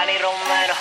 Dani Romero,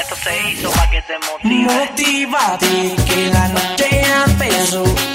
esto se hizo para que te motive. Motívate, que la noche empezó.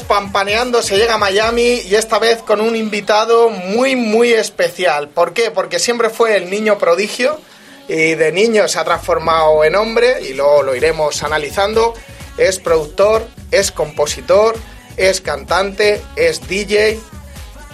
Pampaneando, se llega a Miami y esta vez con un invitado muy muy especial. ¿Por qué? Porque siempre fue el niño prodigio y de niño se ha transformado en hombre y luego lo iremos analizando. Es productor, es compositor, es cantante, es DJ.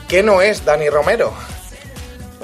¿Qué no es Dani Romero?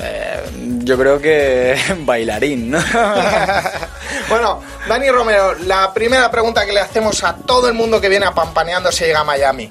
Eh, yo creo que bailarín, ¿no? bueno, Dani Romero, la primera pregunta que le hacemos a todo el mundo que viene a Pampaneando se llega a Miami.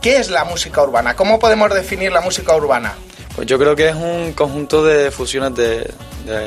¿Qué es la música urbana? ¿Cómo podemos definir la música urbana? Pues yo creo que es un conjunto de fusiones de,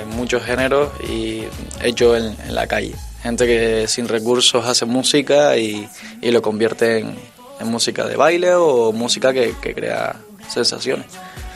muchos géneros y hecho en, la calle. Gente que sin recursos hace música y, lo convierte en, música de baile o música que crea sensaciones.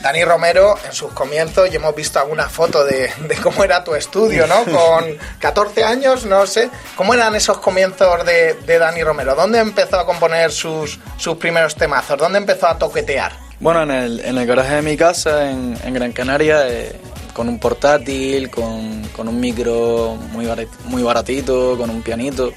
Dani Romero en sus comienzos, y hemos visto alguna foto de, de, cómo era tu estudio, ¿no? Con 14 años, no sé. ¿Cómo eran esos comienzos de, de Dani Romero? ¿Dónde empezó a componer sus, sus primeros temazos? ¿Dónde empezó a toquetear? Bueno, en el, en el garaje de mi casa, en, en Gran Canaria, eh, con un portátil, con, con un micro muy, barat, muy baratito, con un pianito.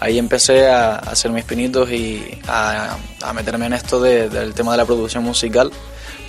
Ahí empecé a, hacer mis pinitos y a, a meterme en esto de, del tema de la producción musical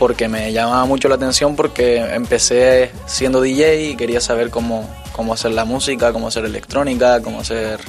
porque me llamaba mucho la atención porque empecé siendo DJ y quería saber cómo, cómo hacer la música, cómo hacer electrónica, cómo hacer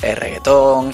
eh, reggaetón,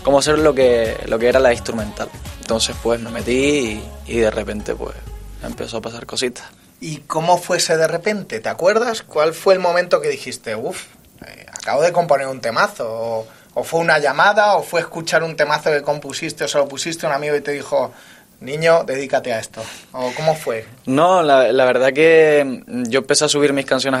cómo hacer lo que, lo que era la instrumental. Entonces pues me metí y, de repente pues empezó a pasar cositas. ¿Y cómo fue ese de repente? ¿Te acuerdas? ¿Cuál fue el momento que dijiste, uff, eh, acabo de componer un temazo? O, ¿O fue una llamada? ¿O fue escuchar un temazo que compusiste o se lo pusiste a un amigo y te dijo, niño, dedícate a esto? ¿O cómo fue? No, la, verdad que yo empecé a subir mis canciones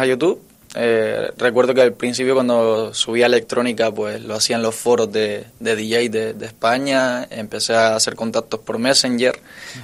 a YouTube. Eh, recuerdo que al principio cuando subía electrónica pues lo hacía en los foros de, de DJ de, de, España, empecé a hacer contactos por Messenger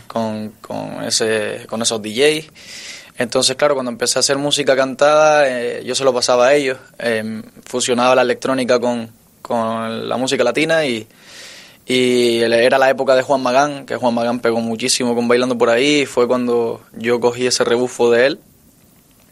con, con, ese, con esos DJs. Entonces, claro, cuando empecé a hacer música cantada, eh, yo se lo pasaba a ellos, eh, fusionaba la electrónica con, con la música latina y, y era la época de Juan Magán, que Juan Magán pegó muchísimo con Bailando por ahí, fue cuando yo cogí ese rebufo de él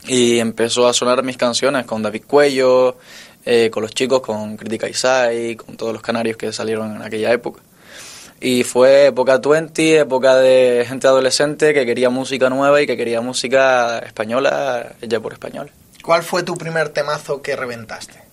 y empezó a sonar mis canciones con David Cuello, eh, con los chicos, con Crítica Isai, con todos los canarios que salieron en aquella época. Y fue época 20, época de gente adolescente que quería música nueva y que quería música española, hecha por españoles. ¿Cuál fue tu primer temazo que reventaste?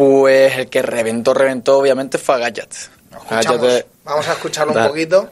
Pues el que reventó, reventó, obviamente fue Agáchate. Agáchate. Vamos a escucharlo Dale. un poquito.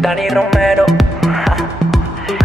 Dani Romero.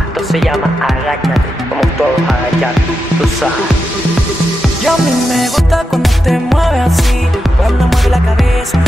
Esto se llama Agáchate. Como todos agachate. Tú sabes. Y a mí me gusta cuando te mueves así, cuando mueves la cabeza,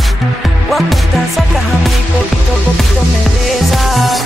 cuando te acercas a mí, poquito a poquito me besas.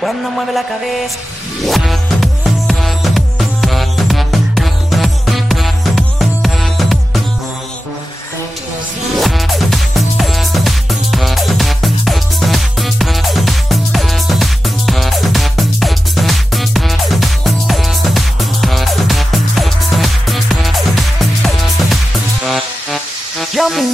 Cuando mueve la cabeza.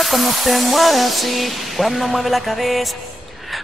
Gusta cuando te mueves así, cuando mueve la cabeza.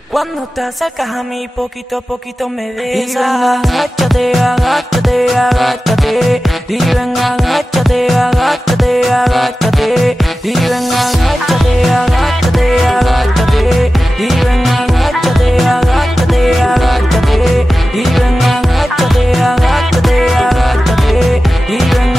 Cuando te acercas a mí, poquito a poquito me besas. Y ven, agáchate, agáchate, agáchate. Y ven, agáchate, agáchate, agáchate. Y ven, agáchate, agáchate, agáchate. Y ven, agáchate, agáchate, agáchate. Y ven, agáchate, agáchate, agáchate. Y ven,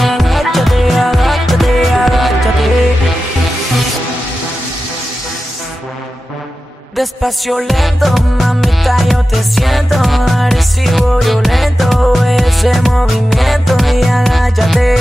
Despacio lento, mamita, yo te siento. Agresivo, violento, ese movimiento. Y agáchate,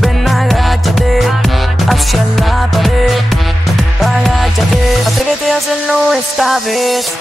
ven agáchate, hacia la pared, agáchate, atrévete a hacerlo esta vez,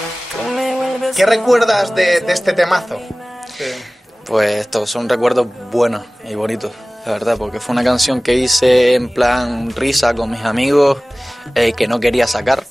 ¿Qué recuerdas de, de este temazo? Pues estos son recuerdos buenos y bonitos, la verdad, porque fue una canción que hice en plan risa con mis amigos, eh, que no quería sacar.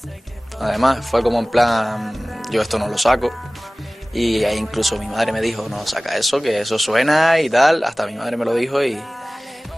Además, fue como en plan, yo esto no lo saco. Y ahí incluso mi madre me dijo, no, saca eso, que eso suena y tal. Hasta mi madre me lo dijo y,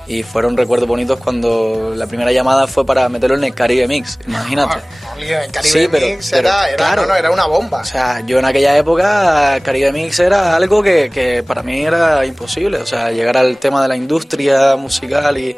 y fueron recuerdos bonitos cuando la primera llamada fue para meterlo en el Caribe Mix, imagínate. Ah, el Caribe Sí, pero- Mix pero, era, era- claro. no, no, era una bomba. O sea, yo en aquella época Caribe Mix era algo que, que para mí era imposible. O sea, llegar al tema de la industria musical y,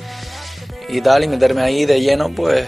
y tal y meterme ahí de lleno, pues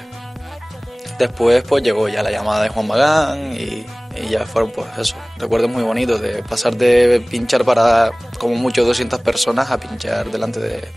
después pues llegó ya la llamada de Juan Magán y, y ya fueron pues eso, recuerdos muy bonitos de pasar de pinchar para como mucho 200 personas a pinchar delante de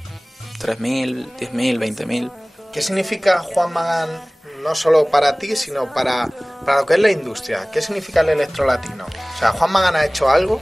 3.000, 10.000, 20.000. ¿Qué significa Juan Magán no solo para ti, sino para, para lo que es la industria? ¿Qué significa el electro latino? O sea, ¿Juan Magán ha hecho algo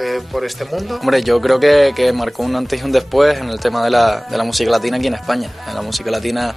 eh, por este mundo? Hombre, yo creo que, que marcó un antes y un después en el tema de la, de la música latina aquí en España. En la música latina,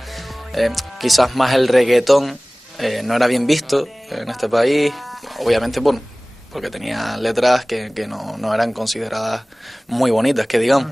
eh, quizás más el reggaetón eh, no era bien visto en este país. Obviamente, bueno, porque tenía letras que, que no, no eran consideradas muy bonitas, que digamos.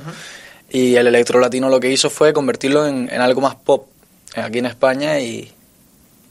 Y el electro latino lo que hizo fue convertirlo en, en algo más pop aquí en España y,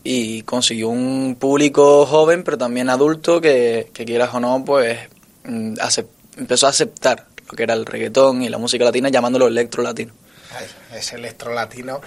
y consiguió un público joven, pero también adulto, que, que quieras o no, pues mm, acep- empezó a aceptar lo que era el reggaetón y la música latina, llamándolo electro latino. Ay, Es electro latino.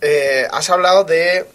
Eh, has hablado de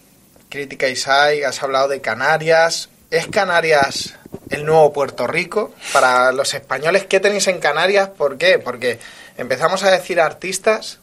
Crítica Isai, has hablado de Canarias. ¿Es Canarias el nuevo Puerto Rico? Para los españoles, ¿qué tenéis en Canarias? ¿Por qué? Porque empezamos a decir artistas,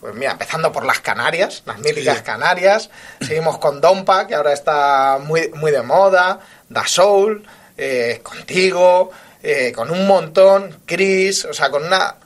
pues mira, empezando por las Canarias, las míticas Canarias, seguimos con Dompa, que ahora está muy, muy de moda, Da Soul, eh, contigo, eh, con un montón, Chris, o sea, con una,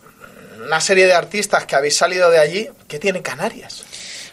una serie de artistas que habéis salido de allí. ¿Qué tiene Canarias?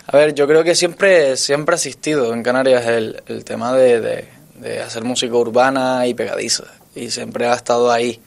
A ver, yo creo que siempre, siempre ha existido en Canarias el, el tema de, de- hacer música urbana y pegadiza. Y siempre ha estado ahí.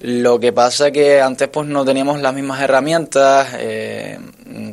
Lo que pasa que antes pues no teníamos las mismas herramientas, eh,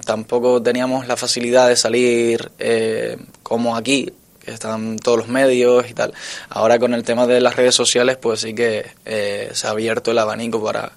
tampoco teníamos la facilidad de salir eh, como aquí, que están todos los medios y tal. Ahora con el tema de las redes sociales pues sí que eh, se ha abierto el abanico para,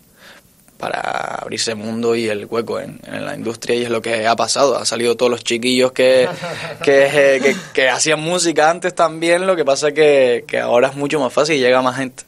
para abrirse mundo y el hueco en, en la industria y es lo que ha pasado. Han salido todos los chiquillos que, que, eh, que- que hacían música antes también, lo que pasa que, que ahora es mucho más fácil y llega más gente.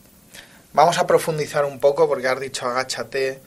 Vamos a profundizar un poco porque has dicho agáchate,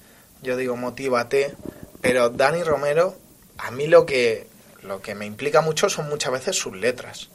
yo digo motívate, pero Dani Romero, a mí lo que, lo que me implica mucho son muchas veces sus letras.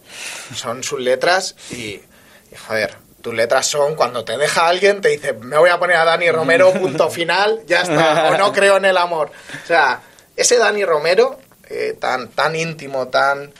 Son sus letras y, y, joder, tus letras son cuando te deja alguien, te dice, me voy a poner a Dani Romero, punto final, ya está, o no creo en el amor. O sea, ese Dani Romero, eh, tan, tan íntimo, tan...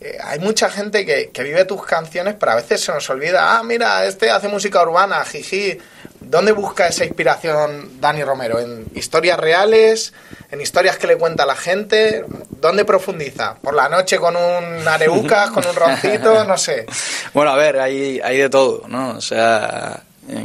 eh, hay mucha gente que, que vive tus canciones, pero a veces se nos olvida, ah, mira, este hace música urbana, jiji. ¿Dónde busca esa inspiración Dani Romero? ¿En historias reales? ¿En historias que le cuenta la gente? ¿Dónde profundiza? ¿Por la noche con un areucas, con un roncito? No sé. Bueno, a ver, hay, hay de todo, ¿no? O sea,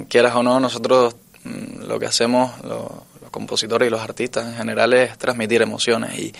quieras o no, nosotros mm, lo que hacemos, lo- los compositores y los artistas en general, es transmitir emociones. Y,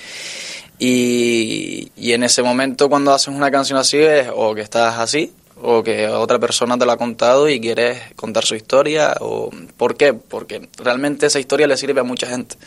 y, y en ese momento, cuando haces una canción así, es o que estás así, o que otra persona te lo ha contado y quieres contar su historia, o ¿por qué? Porque realmente esa historia le sirve a mucha gente.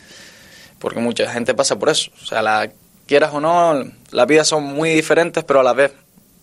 Porque mucha gente pasa por eso. O sea, la, quieras o no, las vidas son muy diferentes, pero a la vez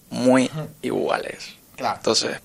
muy iguales. Claro. Entonces,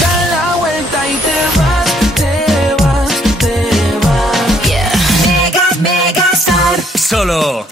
Da la vuelta y te vas, te vas, te vas. Mega, mega star. Solo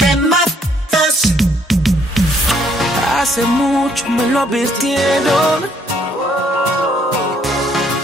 hace mucho me lo advirtieron.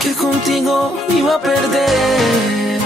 Que contigo iba a perder.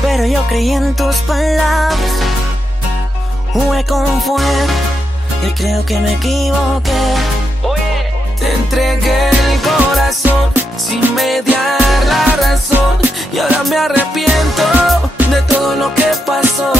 Pero yo creí en tus palabras. Jugué con fuego y creo que me equivoqué. Te entregué el corazón sin mediar la razón. Y ahora me arrepiento de todo lo que pasó.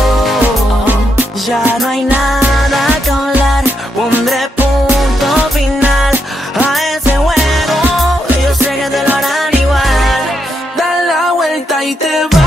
Ya no hay nada que hablar. Pondré punto final a ese juego. Yo sé que te lo harán igual. Da la vuelta y te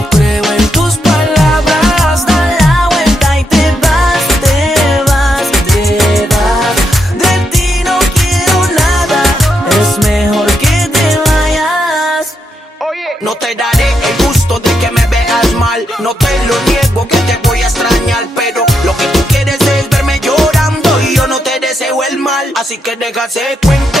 que te voy a extrañar. Pero lo que tú quieres es verme llorando. Y yo no te deseo el mal. Así que deja ese cuento.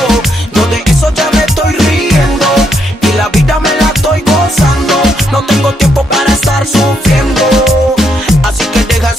No de eso ya me estoy riendo. Y la vida me la estoy gozando. No tengo tiempo para estar sufriendo. Así que deja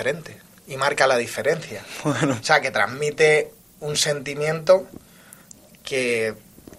diferente y marca la diferencia. O sea, que transmite un sentimiento que,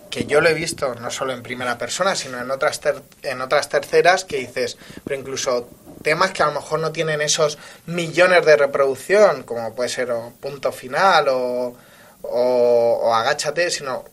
que yo lo he visto no solo en primera persona, sino en otras, ter- en otras terceras que dices, pero incluso temas que a lo mejor no tienen esos millones de reproducción, como puede ser o Punto Final o, o, o Agáchate, sino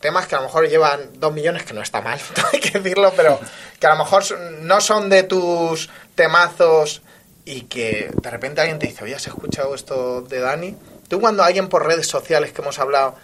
temas que a lo mejor llevan dos millones, que no está mal, hay que decirlo, pero que a lo mejor no son de tus temazos y que de repente alguien te dice, oye, ¿has escuchado esto de Dani? Tú cuando alguien por redes sociales que hemos hablado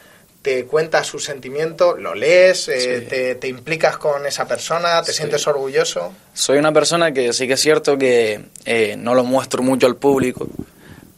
te cuenta su sentimiento, lo lees, eh, Sí. te, te implicas con esa persona, te Sí. sientes orgulloso. Soy una persona que sí que es cierto que eh, no lo muestro mucho al público,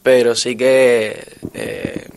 pero sí que eh,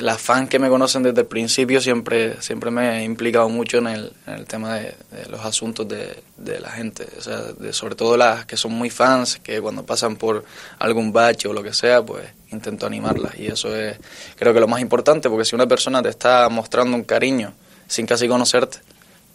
las fans que me conocen desde el principio siempre, siempre me he implicado mucho en el, en el tema de, los asuntos de, de la gente, o sea, de, sobre todo las que son muy fans, que cuando pasan por algún bache o lo que sea, pues intento animarlas. Y eso es creo que lo más importante, porque si una persona te está mostrando un cariño sin casi conocerte,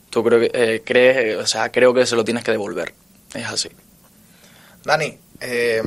tú creo que, eh, crees, o sea, creo que se lo tienes que devolver, es así. Dani, eh,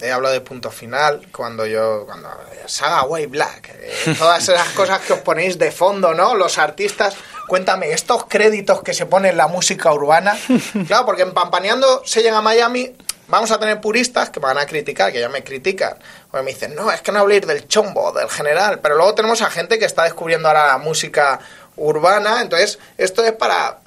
he hablado de punto final cuando yo, cuando Saga White Black, eh, todas esas cosas que os ponéis de fondo, ¿no? Los artistas, cuéntame, estos créditos que se ponen en la música urbana, claro, porque en Pampaneando se llega a Miami, vamos a tener puristas que me van a criticar, que ya me critican, porque me dicen, no, es que no habléis del chombo, del general, pero luego tenemos a gente que está descubriendo ahora la música urbana, entonces esto es para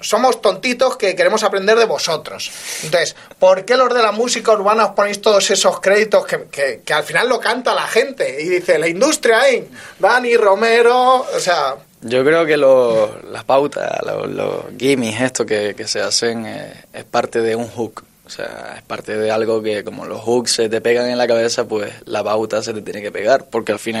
somos tontitos que queremos aprender de vosotros. Entonces, ¿por qué los de la música urbana os ponéis todos esos créditos que, que- al final lo canta la gente y dice la industria ahí, Dani Romero, o sea, Yo creo que lo- las pautas, los, gimmicks, esto que, que se hacen, eh, es parte de un hook. O sea, es parte de algo que como los hooks se te pegan en la cabeza, pues la pauta se te tiene que pegar. Porque al fin y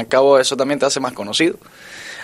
al cabo eso también te hace más conocido.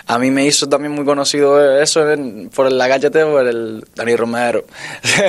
A mí me hizo también muy conocido eso en- por el Agáchate, por el Dani Romero.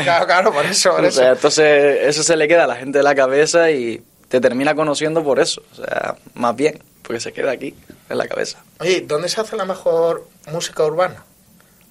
claro, claro, por eso, por O eso. sea, entonces eso se le queda a la gente de la cabeza y te termina conociendo por eso. O sea, más bien, porque se queda aquí. en la cabeza. Oye, ¿dónde se hace la mejor música urbana?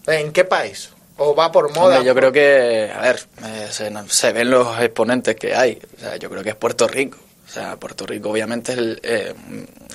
¿En qué país? ¿O va por moda? Hombre, yo creo que, a ver, eh, se, se ven los exponentes que hay. O sea, yo creo que es Puerto Rico. O sea, Puerto Rico obviamente es el, eh,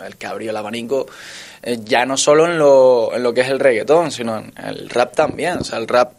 el que abrió el abanico eh, ya no solo en lo, en lo que es el reggaetón, sino en el rap también. O sea, el rap,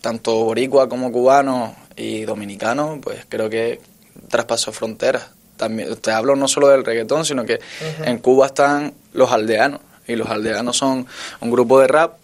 tanto boricua como cubano y dominicano, pues creo que traspasó fronteras. También, te hablo no solo del reggaetón, sino que en Cuba están los aldeanos. Y los aldeanos son un grupo de rap,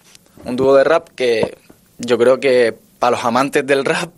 un dúo de rap que yo creo que para los amantes del rap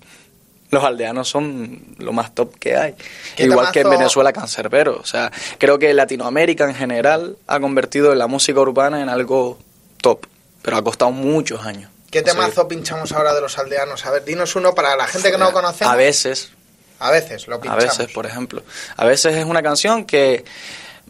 los aldeanos son lo más top que hay. ¿Qué Igual que en? Venezuela, Cancerbero. O sea, creo que Latinoamérica en general ha convertido la música urbana en algo top, pero ha costado muchos años. ¿Qué temazo pinchamos ahora de los aldeanos? A ver, dinos uno para la gente que no lo conoce. A veces, A veces lo a pinchamos. veces, por ejemplo. A veces es una canción que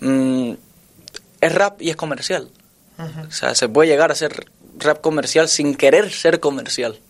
mm, es rap y es comercial. O sea, se puede llegar a ser rap comercial sin querer ser comercial.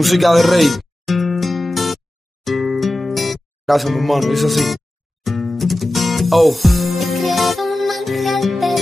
Música de rey. Gracias, mi hermano, dice así. Oh, He creado un ángel verde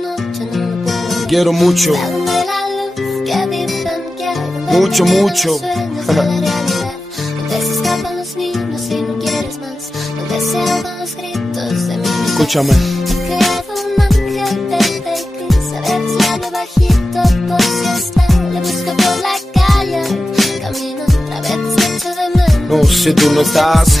si tú no estás,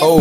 Oh.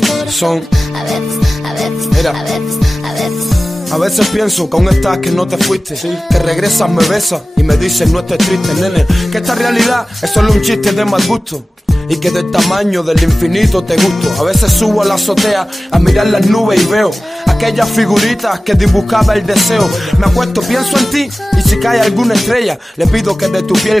Son- A veces, a veces, Mira. a veces, a veces. a veces pienso que aún estás, que no te fuiste. Que regresas, me besas y me dices no estés triste, nene. Que esta realidad es solo un chiste de mal gusto. Y que del tamaño del infinito te gusto. A veces subo a la azotea a mirar las nubes y veo aquellas figuritas que dibujaba el deseo. Me acuesto, pienso en ti y si cae alguna estrella, le pido que de tu piel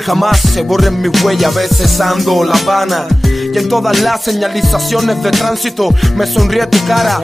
jamás se borren mis huellas. A veces ando La Habana y en todas las señalizaciones de tránsito me sonríe tu cara.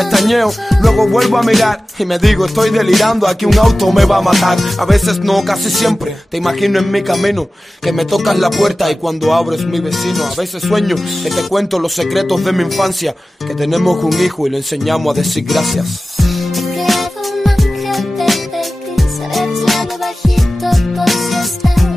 Pestañeo, luego vuelvo a mirar y me digo, estoy delirando, aquí un auto me va a matar. A veces no, casi siempre, te imagino en mi camino, que me tocas la puerta y cuando abro es mi vecino. A veces sueño que te cuento los secretos de mi infancia, que tenemos un hijo y le enseñamos a decir gracias.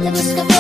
He creado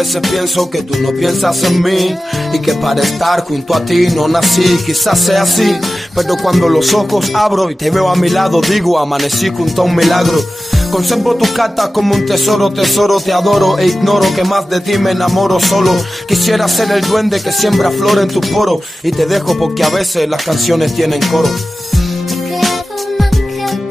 A veces pienso que tú no piensas en mí y que para estar junto a ti no nací, quizás sea así, pero cuando los ojos abro y te veo a mi lado digo amanecí junto a un milagro. Conservo tus cartas como un tesoro, tesoro, te adoro e ignoro que más de ti me enamoro solo. Quisiera ser el duende que siembra flor en tus poros y te dejo porque a veces las canciones tienen coro.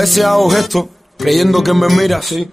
Veces. A veces hago gestos creyendo que me miras y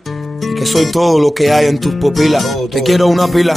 que soy todo lo que hay en tus pupilas. Te quiero una pila.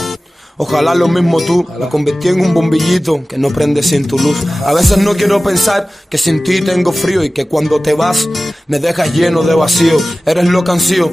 Ojalá lo mismo tú, me convertí en un bombillito que no prende sin tu luz. A veces no quiero pensar que sin ti tengo frío y que cuando te vas me dejas lleno de vacío. Eres lo que ansío,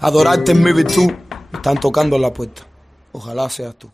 adorarte es mi virtud. Me están tocando la puerta. Ojalá seas tú.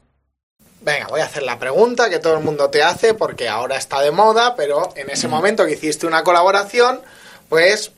Venga, voy a hacer la pregunta que todo el mundo te hace porque ahora está de moda, pero en ese momento que hiciste una colaboración, pues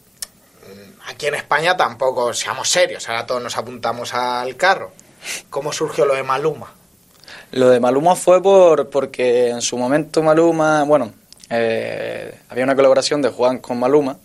aquí en España tampoco seamos serios, ahora todos nos apuntamos al carro. ¿Cómo surgió lo de Maluma? Lo de Maluma fue por porque en su momento Maluma, bueno, eh, había una colaboración de Juan con Maluma.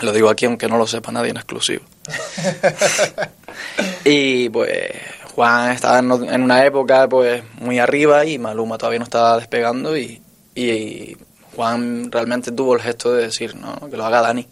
Lo digo aquí aunque no lo sepa nadie en exclusivo. y pues Juan estaba en, una época pues muy arriba y Maluma todavía no estaba despegando y, y Juan realmente tuvo el gesto de decir, no, no, que lo haga Dani.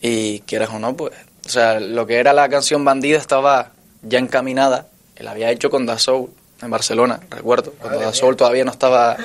Y quieras o no, pues, o sea, lo que era la canción Bandida estaba ya encaminada, él había hecho con Da Soul en Barcelona, recuerdo, cuando Madre Da mía. Soul todavía no estaba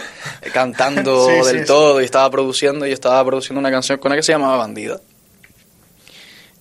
eh, cantando Sí, del sí. todo y estaba produciendo, y estaba produciendo una canción con él que se llamaba Bandida.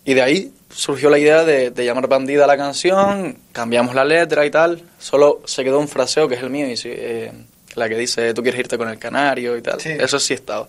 Y de ahí surgió la idea de, de llamar Bandida a la canción, cambiamos la letra y tal, solo se quedó un fraseo que es el mío, y eh, la que dice, tú quieres irte con el canario y tal, eso sí estaba.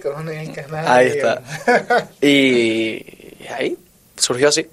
Con el canal. Ahí está. Y ahí surgió así.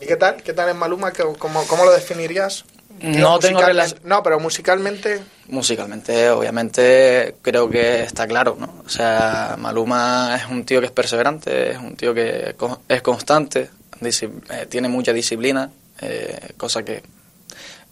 ¿Y qué tal? ¿Qué tal en Maluma? ¿Qué- ¿Cómo, cómo lo definirías? No tengo relación. No, pero musicalmente... Musicalmente, obviamente, creo que está claro, ¿no? O sea, Maluma es un tío que es perseverante, es un tío que es constante, eh, tiene mucha disciplina, eh, cosa que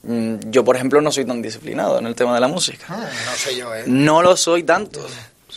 mm, yo, por ejemplo, no soy tan disciplinado en el tema de la música. Ah, no sé yo, ¿eh? No lo soy tanto.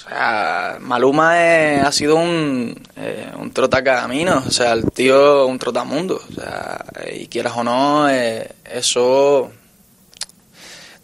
O sea, Maluma eh, ha sido un, eh, un trotacaminos, o sea, el tío un trotamundo. O sea, y quieras o no, eh, eso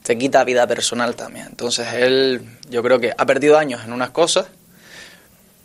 te quita vida personal también. Entonces él, yo creo que ha perdido años en unas cosas,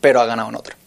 pero ha ganado en otras.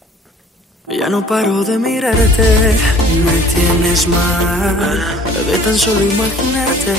Ya no paro de mirarte, me tienes mal. De tan solo imaginarte,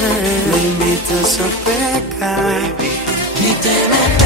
me invitas a pecar. Y te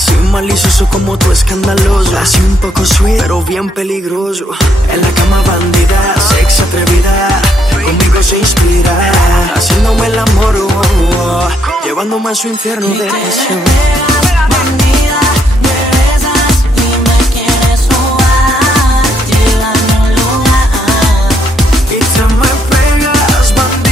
Así malicioso como tu escandaloso. Así un poco sweet, pero bien peligroso. En la cama bandida, sex atrevida. Conmigo se inspira. Haciéndome el amor, oh, oh, oh. llevándome a su infierno de pasión.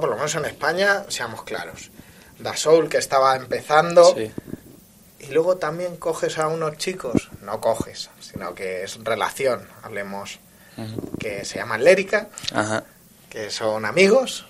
Por lo menos en España, seamos claros. Da Soul, que estaba empezando. Sí. Y luego también coges a unos chicos, no coges, sino que es relación, hablemos, que se llaman Lérica, Ajá. que son amigos,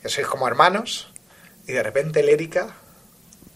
que sois como hermanos, y de repente Lérica,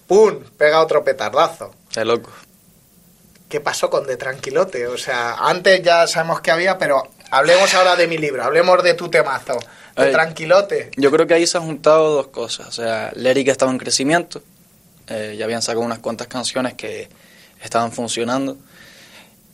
¡pum!, pega otro petardazo. De loco. ¿Qué pasó con De Tranquilote? O sea, antes ya sabemos que había, pero hablemos ahora de mi libro, hablemos de tu temazo, De Ay. Tranquilote. Yo creo que ahí se han juntado dos cosas. O sea, Lérica estaba en crecimiento. eh, ya habían sacado unas cuantas canciones que estaban funcionando.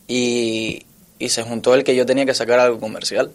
Y, y se juntó el que yo tenía que sacar algo comercial.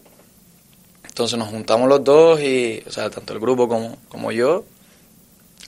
Entonces nos juntamos los dos y, o sea, tanto el grupo como, como yo,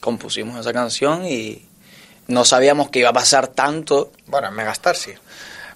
compusimos esa canción y no sabíamos que iba a pasar tanto. Bueno, en Megastar sí.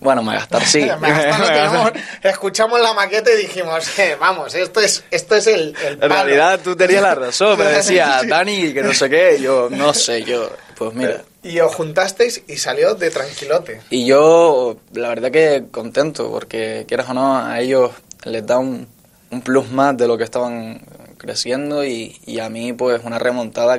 Bueno, Megastar sí. Megastar tenemos- escuchamos la maqueta y dijimos, eh, vamos, esto es, esto es el, el En realidad tú tenías la razón, me decía. Dani que no sé qué, yo no sé, yo, pues mira. Y os juntasteis y salió de tranquilote. Y yo, la verdad que contento, porque quieras o no, a ellos les da un, un plus más de lo que estaban creciendo y, y a mí pues una remontada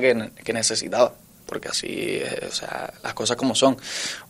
que, que necesitaba, porque así, eh, o sea, las cosas como son.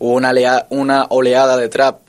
Hubo una, lea- una oleada de trap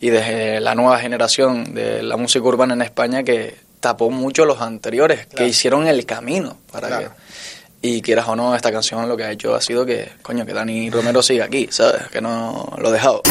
y de la nueva generación de la música urbana en España que tapó mucho los anteriores, que Claro. hicieron el camino para Claro. que... Y quieras o no, esta canción lo que ha hecho ha sido que, coño, que Dani Romero siga aquí, ¿sabes? Que no lo he dejado.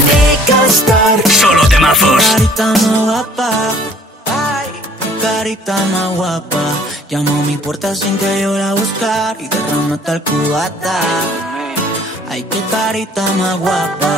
Solo temazos. Carita más guapa. Llamó a mi puerta sin que yo la buscar y derramó tal cubata. Ay, qué carita más guapa.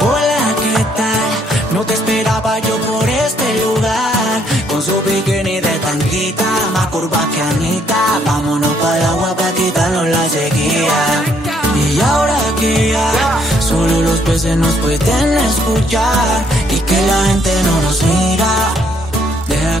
Hola, ¿qué tal? No te esperaba yo por este lugar. Con su bikini de tanquita, más curva que Anita. Vámonos para el agua para quitarnos la sequía. Y ahora que ya solo los peces nos pueden escuchar y que la gente no nos mira.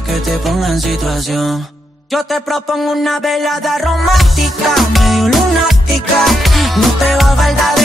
Que te ponga en situación. Yo te propongo una velada romántica, medio lunática. No te va a faltar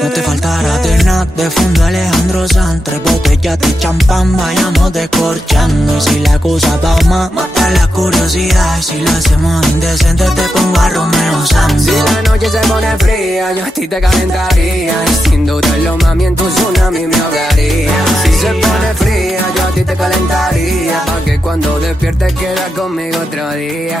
te calentaría. Sin dudarlo, mami, en tu tsunami me ahogaría. Si se pone fría, yo a ti te calentaría. Pa' que cuando despiertes quedas conmigo otro día.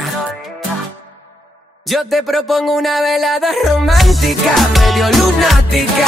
Yo te propongo una velada romántica, medio lunática.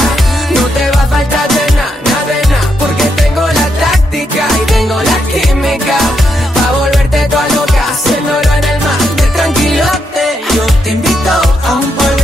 No te va a faltar de nada, nada de nada, porque tengo la táctica y tengo la química. Pa' volverte toda loca, haciéndolo en el mar. De tranquilote, Yo te invito a un mojitos.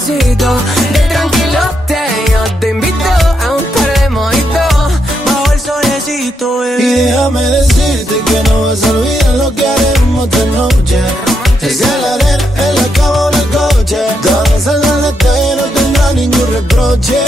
Solecito. De tranquilote, yo te invito a un par de mojitos. Bajo el solecito, Y bebé. déjame decirte que no vas a olvidar lo que haremos esta noche. Es en la arena, en la cama o en el coche. Todas salgan a la calle, no tendrá ningún reproche.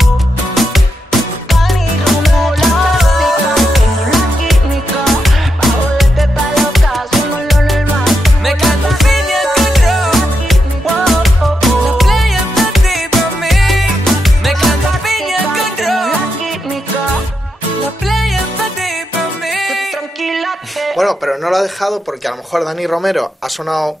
Porque a lo mejor Dani Romero ha sonado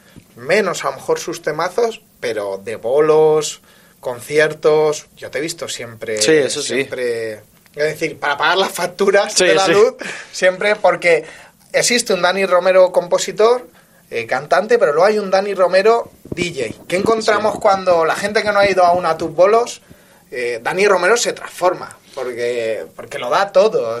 menos, a lo mejor sus temazos, pero de bolos, conciertos, yo te he visto siempre. Sí, eso sí. Es decir, para pagar las facturas Sí, de la sí. luz, siempre porque existe un Dani Romero compositor, eh, cantante, pero luego hay un Dani Romero DJ. ¿Qué encontramos cuando la gente que no ha ido aún a tus bolos, eh, Dani Romero se transforma? Porque, porque lo da todo, o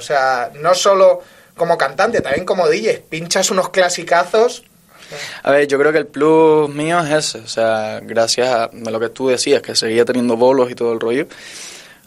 sea, no solo como cantante, también como DJ. Pinchas unos clasicazos. A ver, yo creo que el plus mío es ese, o sea, gracias a lo que tú decías, que seguía teniendo bolos y todo el rollo.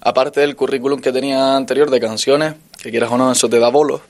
Aparte del currículum que tenía anterior de canciones, que quieras o no, eso te da bolos.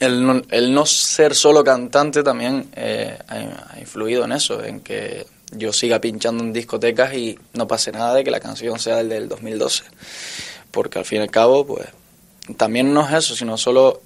El no, el no ser solo cantante también eh, ha, ha influido en eso, en que yo siga pinchando en discotecas y no pase nada de que la canción sea el del 2012. Porque al fin y al cabo, pues, también no es eso, sino solo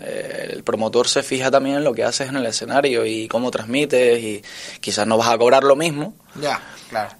eh, el promotor se fija también en lo que haces en el escenario y cómo transmites y quizás no vas a cobrar lo mismo, Ya, claro.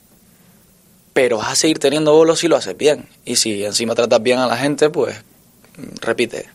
pero vas a seguir teniendo bolos si lo haces bien. Y si encima tratas bien a la gente, pues repite.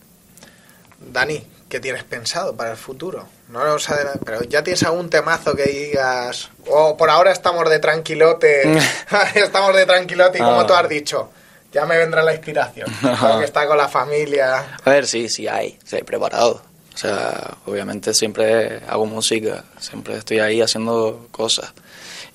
Dani, ¿qué tienes pensado para el futuro? No lo sé, pero ya tienes algún temazo que digas. O por ahora estamos de tranquilote. estamos de tranquilote y como Ah. tú has dicho, ya me vendrá la inspiración. Porque está con la familia. A ver, sí, sí hay, sí hay preparado. O sea, obviamente siempre hago música, siempre estoy ahí haciendo cosas.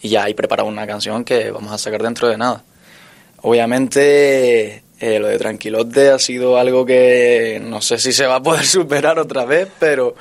Y ya hay preparado una canción que vamos a sacar dentro de nada. Obviamente eh, lo de Tranquilote ha sido algo que no sé si se va a poder superar otra vez, pero...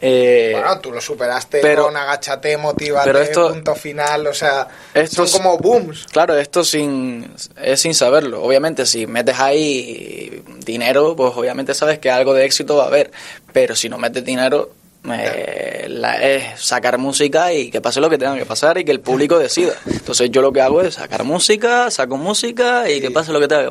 eh, bueno, tú lo superaste pero- con Agachate, Motívate, pero esto- punto final. O sea, Esto son como booms. Claro, esto sin, es sin saberlo. Obviamente, si metes ahí dinero, pues obviamente sabes que algo de éxito va a haber. Pero si no metes dinero, eh, la- es sacar música y que pase lo que tenga que pasar y que el público decida. Entonces yo lo que hago es sacar música, saco música y que pase lo que tenga que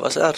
pasar.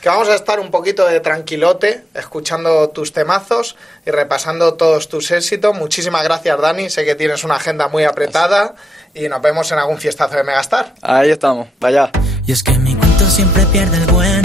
Que vamos a estar un poquito de tranquilote, escuchando tus temazos y repasando todos tus éxitos. Muchísimas gracias, Dani. Sé que tienes una agenda muy apretada y nos vemos en algún fiestazo de Megastar. Ahí estamos, vaya. Y es que mi cuento siempre pierde el buen.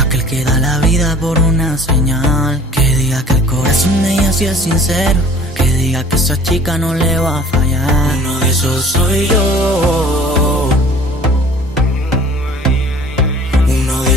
Aquel que da la vida por una señal. Que diga que el corazón de ella sí es sincero. Que diga que esa chica no le va a fallar. Uno de esos soy yo.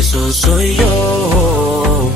eso soy yo.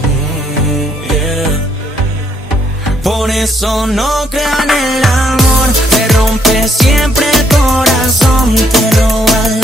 Por eso no crean el amor, te rompe siempre el corazón, te roban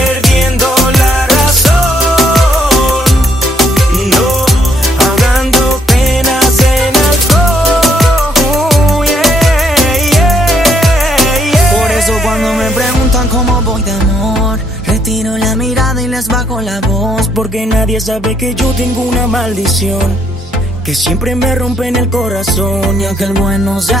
que siempre me rompen el corazón y aunque el bueno sea